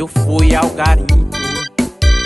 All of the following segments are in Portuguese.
Eu fui ao garimpo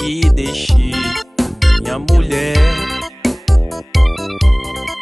e deixei minha mulher.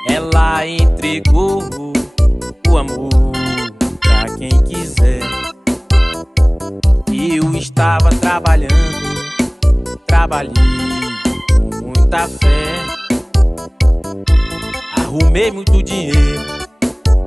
Ela entregou o amor pra quem quiser. Eu estava trabalhando, trabalhei com muita fé. Arrumei muito dinheiro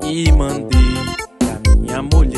e mandei pra minha mulher.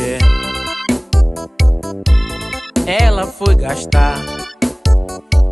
Ela foi gastar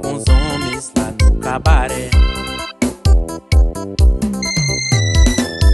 com os homens lá no cabaré.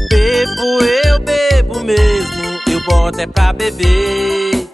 Bebo, eu bebo mesmo, eu boto é pra beber.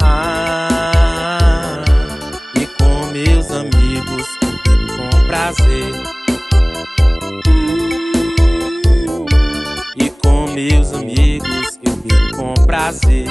Ah, e com meus amigos com prazer. E com meus amigos eu bebo com prazer.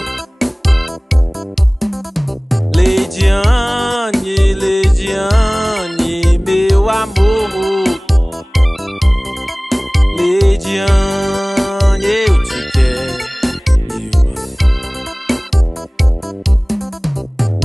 Leidiane, Leidiane, meu amor. Leidiane, eu te quero.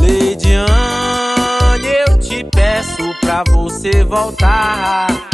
Leidiane, eu te peço pra você voltar.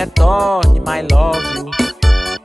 É torne my love you,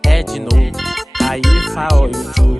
é de novo, aí fala you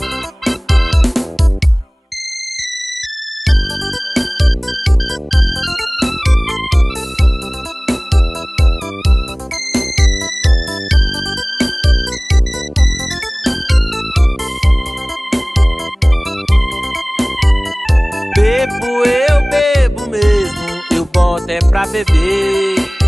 Bebo, eu bebo mesmo, eu boto é pra beber.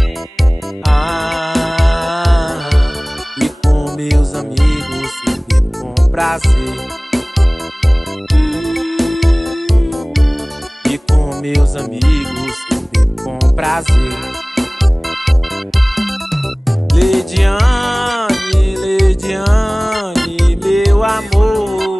Amigos com prazer. E com meus amigos com prazer. Leidiane, Leidiane, meu amor.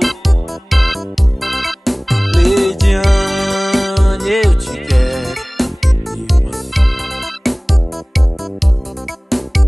Leidiane, eu te quero,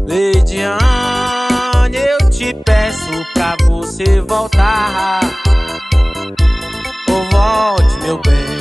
eu te peço pra você voltar. Ou volte, meu bem,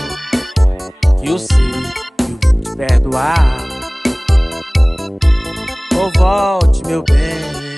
que eu sei que eu vou te perdoar. Ou volte, meu bem,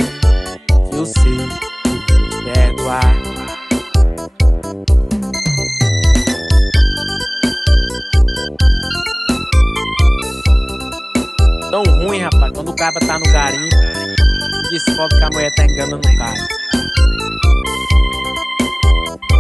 que eu sei que eu vou te perdoar. Tão ruim, rapaz, quando o cara tá no garimpo, descobre que a mulher tá enganando o cara.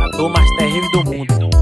A dor mais terrível do mundo.